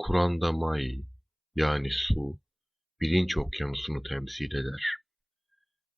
Kur'an'da may yani su, bilinç okyanusunu temsil eder.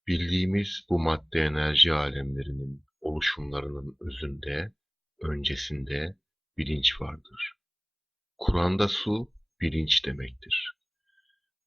Bildiğimiz bu madde enerji alemlerinin oluşumlarının özünde, öncesinde bilinç vardır. Kur'an'da su bilinç demektir.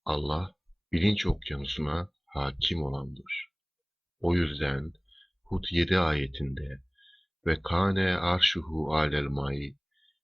Allah bilinç okyanusuna hakim olandır. O yüzden Hud 7 ayetinde ve kâne arşuhu alel mai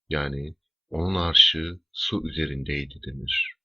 yani onun arşı su üzerindeydi denir.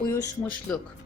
Uyuşmuşluk.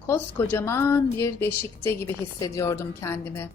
Koskocaman bir beşikte gibi hissediyordum kendimi.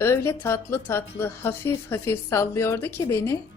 Öyle tatlı tatlı, hafif hafif sallıyordu ki beni,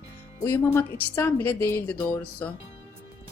uyumamak içten bile değildi doğrusu.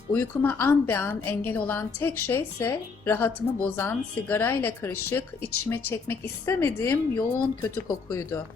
Uykuma an be an engel olan tek şey ise rahatımı bozan sigarayla karışık içime çekmek istemediğim yoğun kötü kokuydu.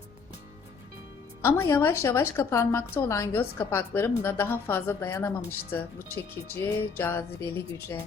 Ama yavaş yavaş kapanmakta olan göz kapaklarım da daha fazla dayanamamıştı bu çekici, cazibeli güce.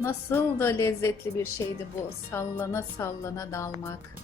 Nasıl da lezzetli bir şeydi bu sallana sallana dalmak.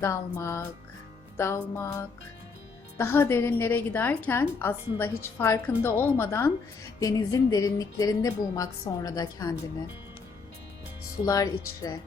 Dalmak, dalmak. Daha derinlere giderken aslında hiç farkında olmadan denizin derinliklerinde bulmak sonra da kendimi. Sular içre.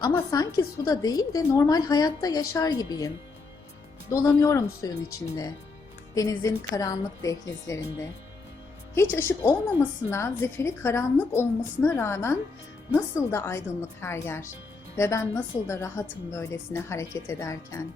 Ama sanki suda değil de normal hayatta yaşar gibiyim. Dolanıyorum suyun içinde, denizin karanlık dehlizlerinde. Hiç ışık olmamasına, zifiri karanlık olmasına rağmen nasıl da aydınlık her yer ve ben nasıl da rahatım böylesine hareket ederken.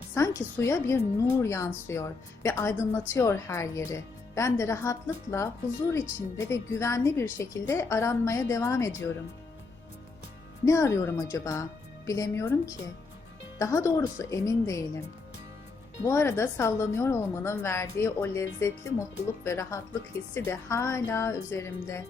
Sanki suya bir nur yansıyor ve aydınlatıyor her yeri. Ben de rahatlıkla, huzur içinde ve güvenli bir şekilde aranmaya devam ediyorum. Ne arıyorum acaba? Bilemiyorum ki. Daha doğrusu emin değilim. Bu arada sallanıyor olmanın verdiği o lezzetli mutluluk ve rahatlık hissi de hala üzerimde.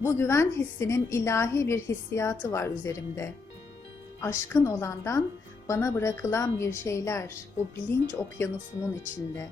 Bu güven hissinin ilahi bir hissiyatı var üzerimde. Aşkın olandan bana bırakılan bir şeyler bu bilinç okyanusunun içinde.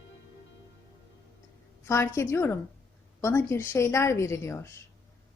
Fark ediyorum, bana bir şeyler veriliyor.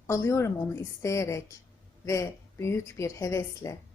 Alıyorum onu isteyerek ve büyük bir hevesle.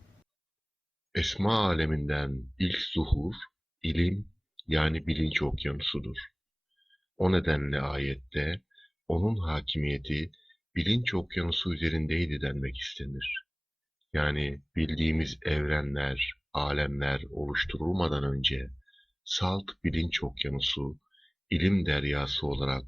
Esma aleminden ilk zuhur, ilim yani bilinç okyanusudur. O nedenle ayette onun hakimiyeti bilinç okyanusu üzerindeydi denmek istenir. Yani bildiğimiz evrenler, alemler oluşturulmadan önce salt bilinç okyanusu, ilim deryası olarak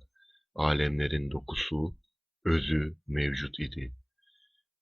alemlerin dokusu, özü mevcut idi.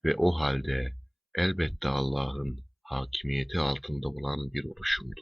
Ve o halde elbette Allah'ın hakimiyeti altında olan bir oluşumdu.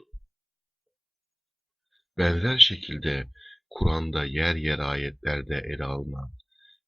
Benzer şekilde Kur'an'da yer yer ayetlerde ele alınan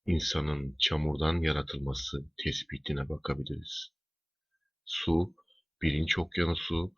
insanın çamurdan yaratılması tespitine bakabiliriz. Su, bilinç okyanusu,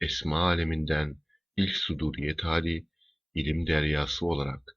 esma aleminden ilk suduriyet hali, ilim deryası olarak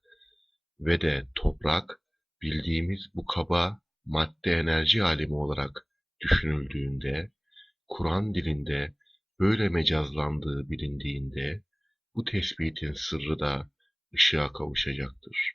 ve de toprak, bildiğimiz bu kaba madde enerji alemi olarak düşünüldüğünde, Kur'an dilinde böyle mecazlandığı bilindiğinde, bu tespitin sırrı da ışığa kavuşacaktır.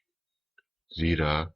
Zira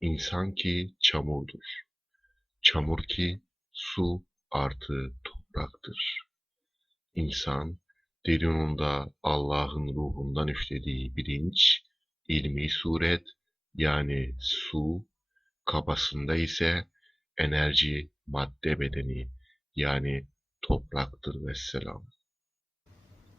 insan ki çamurdur. Çamur ki su artı topraktır. İnsan, derinunda Allah'ın ruhundan üflediği bilinç, ilmi suret yani su, kabasında ise enerji madde bedeni yani topraktır vesselam.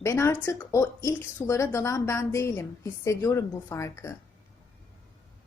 Ben artık o ilk sulara dalan ben değilim. Hissediyorum bu farkı.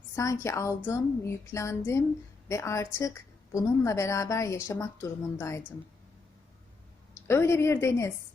Sanki aldım, yüklendim ve artık bununla beraber yaşamak durumundaydım. Öyle bir deniz,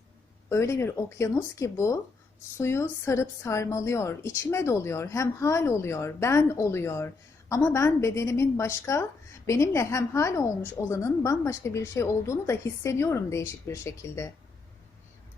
öyle bir okyanus ki bu, suyu sarıp sarmalıyor, içime doluyor, hem hal oluyor, ben oluyor. Ama ben bedenimin başka, benimle hemhal olmuş olanın bambaşka bir şey olduğunu da hissediyorum değişik bir şekilde.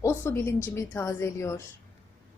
O su bilincimi tazeliyor.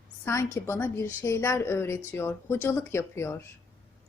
Sanki bana bir şeyler öğretiyor, hocalık yapıyor.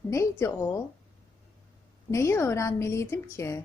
Neydi o? Neyi öğrenmeliydim ki?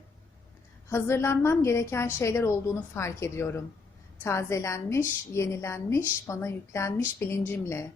Hazırlanmam gereken şeyler olduğunu fark ediyorum. Tazelenmiş, yenilenmiş, bana yüklenmiş bilincimle.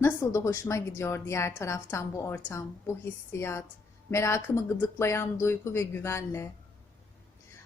Nasıl da hoşuma gidiyor diğer taraftan bu ortam, bu hissiyat, merakımı gıdıklayan duygu ve güvenle.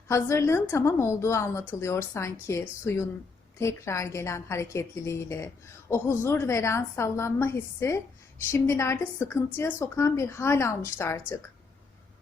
Hazırlığın tamam olduğu anlatılıyor sanki suyun tekrar gelen hareketliliğiyle, o huzur veren sallanma hissi şimdilerde sıkıntıya sokan bir hal almıştı artık.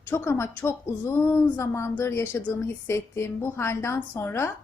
Çok ama çok uzun zamandır yaşadığımı hissettiğim bu halden sonra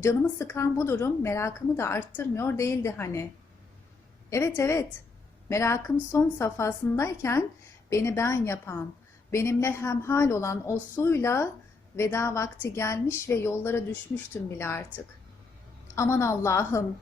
canımı sıkan bu durum merakımı da arttırmıyor değildi hani. Evet evet, merakım son safhasındayken beni ben yapan, benimle hemhal olan o suyla veda vakti gelmiş ve yollara düşmüştüm bile artık. Aman Allah'ım,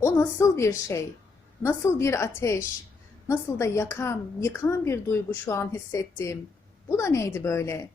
o nasıl bir şey, nasıl bir ateş, nasıl da yakan, yıkan bir duygu şu an hissettiğim. Bu da neydi böyle?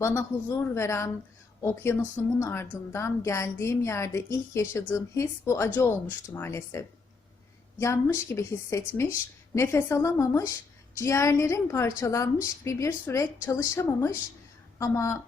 Bana huzur veren okyanusumun ardından geldiğim yerde ilk yaşadığım his bu acı olmuştu maalesef. Yanmış gibi hissetmiş, nefes alamamış, ciğerlerim parçalanmış gibi bir süre çalışamamış ama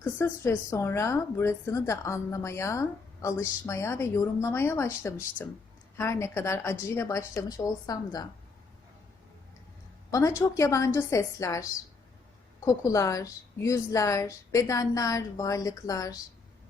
kısa süre sonra burasını da anlamaya, alışmaya ve yorumlamaya başlamıştım. Her ne kadar acıyla başlamış olsam da. Bana çok yabancı sesler, kokular, yüzler, bedenler, varlıklar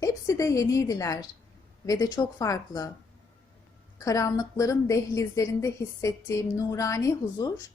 hepsi de yeniydiler ve de çok farklı. Karanlıkların dehlizlerinde hissettiğim nurani huzur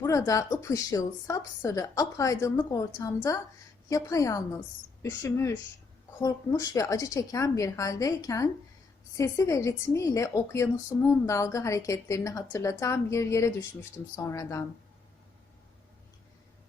burada ıpışıl, sapsarı, apaydınlık ortamda yapayalnız, üşümüş, korkmuş ve acı çeken bir haldeyken sesi ve ritmiyle okyanusumun dalga hareketlerini hatırlatan bir yere düşmüştüm sonradan.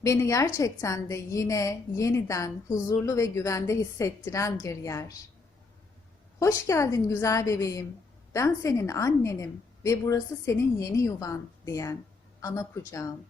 Beni gerçekten de yine yeniden huzurlu ve güvende hissettiren bir yer. Hoş geldin güzel bebeğim. Ben senin annenim ve burası senin yeni yuvan diyen ana kucağım.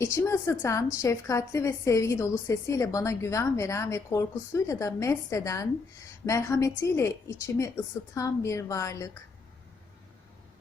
İçimi ısıtan, şefkatli ve sevgi dolu sesiyle bana güven veren ve korkusuyla da mest eden, merhametiyle içimi ısıtan bir varlık.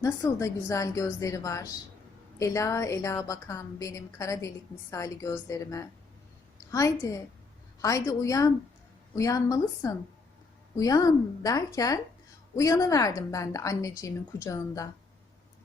Nasıl da güzel gözleri var. Ela ela bakan benim kara delik misali gözlerime. Haydi, haydi uyan, uyanmalısın. Uyan derken uyanıverdim ben de anneciğimin kucağında.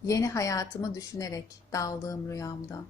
Yeni hayatımı düşünerek daldığım rüyamda.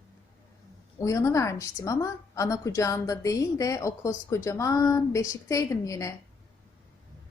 Uyanıvermiştim ama ana kucağında değil de o koskocaman beşikteydim yine.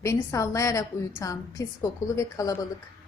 Beni sallayarak uyutan pis kokulu ve kalabalık.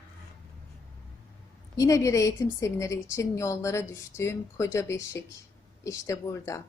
Yine bir eğitim semineri için yollara düştüğüm koca beşik. İşte burada.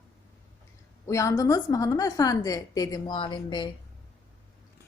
Uyandınız mı hanımefendi? dedi muavin bey.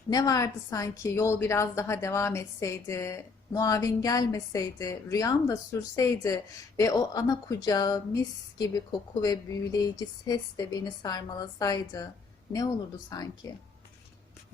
Ne vardı sanki yol biraz daha devam etseydi, muavin gelmeseydi, rüyam da sürseydi ve o ana kucağı mis gibi koku ve büyüleyici ses de beni sarmalasaydı ne olurdu sanki?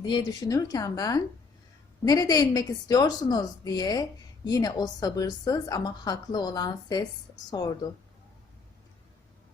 diye düşünürken ben nerede inmek istiyorsunuz diye yine o sabırsız ama haklı olan ses sordu.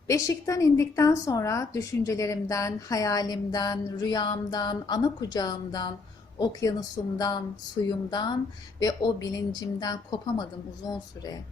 Beşikten indikten sonra düşüncelerimden, hayalimden, rüyamdan, ana kucağımdan, okyanusumdan, suyumdan ve o bilincimden kopamadım uzun süre.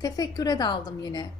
Tefekküre daldım yine.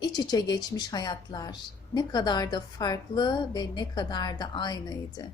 İç içe geçmiş hayatlar ne kadar da farklı ve ne kadar da aynıydı.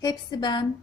Hepsi ben,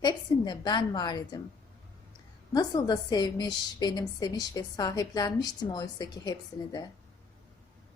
hepsinde ben var idim. Nasıl da sevmiş, benimsemiş ve sahiplenmiştim oysaki hepsini de.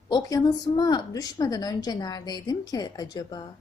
Okyanusuma düşmeden önce neredeydim ki acaba?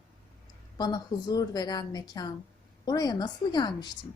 Bana huzur veren mekan. Oraya nasıl gelmiştim?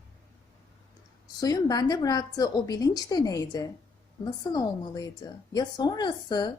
Suyun bende bıraktığı o bilinç de neydi? Nasıl olmalıydı? Ya sonrası?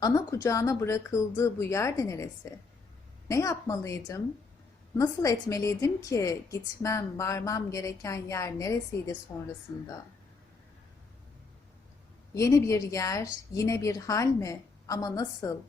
Ana kucağına bırakıldığı bu yer de neresi? Ne yapmalıydım? Nasıl etmeliydim ki gitmem, varmam gereken yer neresiydi sonrasında? Yeni bir yer, yine bir hal mi? Ama nasıl?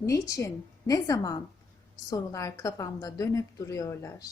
Niçin? Ne zaman? Sorular kafamda dönüp duruyorlar.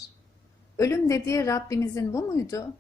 Ölüm dediği Rabbimizin bu muydu?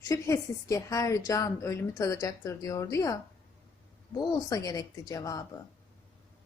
Şüphesiz ki her can ölümü tadacaktır diyordu ya. Bu olsa gerekti cevabı.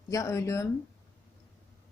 Ya ölüm,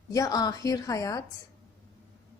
ya ahir hayat,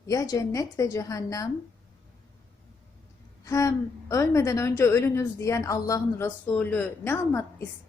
ya cennet ve cehennem? Hem ölmeden önce ölünüz diyen Allah'ın Resulü ne anlat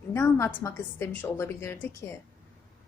ne anlatmak istemiş olabilirdi ki?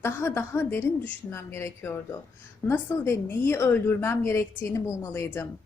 Daha daha derin düşünmem gerekiyordu. Nasıl ve neyi öldürmem gerektiğini bulmalıydım.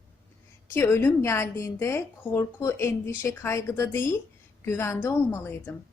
Ki ölüm geldiğinde korku, endişe, kaygıda değil, güvende olmalıydım.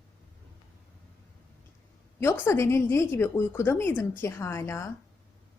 Yoksa denildiği gibi uykuda mıydım ki hala?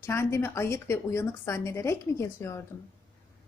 Kendimi ayık ve uyanık zannederek mi geziyordum?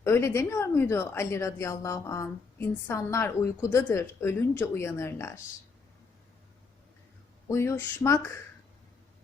Öyle demiyor muydu Ali radıyallahu an? İnsanlar uykudadır, ölünce uyanırlar. Uyuşmak,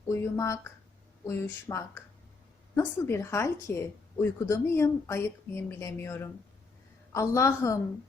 uyumak, uyuşmak. Nasıl bir hal ki? Uykuda mıyım, ayık mıyım bilemiyorum. Allah'ım,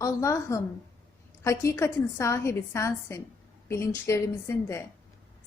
Allah'ım, hakikatin sahibi sensin, bilinçlerimizin de.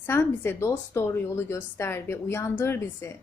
Sen bize dost doğru yolu göster ve uyandır bizi.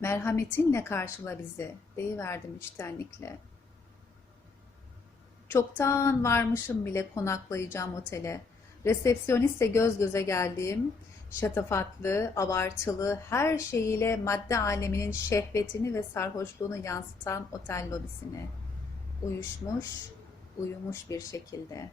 Merhametinle karşıla bizi, deyiverdim içtenlikle. Çoktan varmışım bile konaklayacağım otele. Resepsiyonistle göz göze geldiğim, şatafatlı, abartılı, her şeyiyle madde aleminin şehvetini ve sarhoşluğunu yansıtan otel lobisine. Uyuşmuş, uyumuş bir şekilde.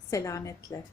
Selametle.